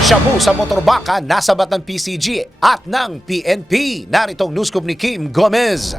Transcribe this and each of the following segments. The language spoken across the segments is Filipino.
Shabu sa motorbaka nasabat ng PCG at ng PNP. Naritong newscoop ni Kim Gomez.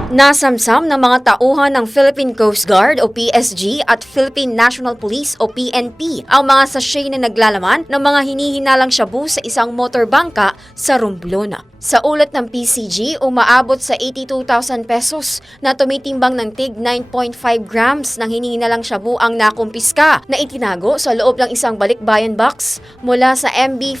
Nasamsam ng mga tauhan ng Philippine Coast Guard o PSG at Philippine National Police o PNP ang mga sachet na naglalaman ng mga hinihinalang shabu sa isang motorbangka sa Romblona. Sa ulat ng PCG, umaabot sa 82,000 pesos na tumitimbang ng tig 9.5 grams ng hinihinalang shabu ang nakumpiska na itinago sa loob ng isang balikbayan box mula sa MB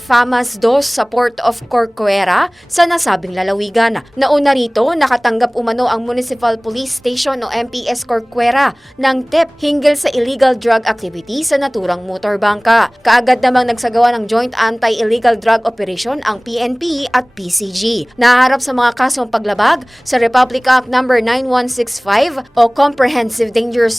Famas 2 sa Port of Corcuera sa nasabing lalawigan. Nauna rito, nakatanggap umano ang Municipal Police Station o MPS Corcuera ng tip hinggil sa illegal drug activity sa naturang motorbangka. Kaagad namang nagsagawa ng Joint Anti-Illegal Drug Operation ang PNP at PCG. Naharap sa mga kasong paglabag sa Republic Act No. 9165 o Comprehensive Dangerous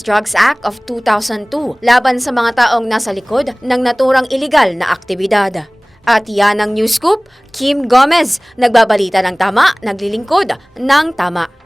Drugs Act of 2002 laban sa mga taong nasa likod ng naturang illegal na aktibidad. At yan ang News Scoop, Kim Gomez, nagbabalita ng tama, naglilingkod ng tama.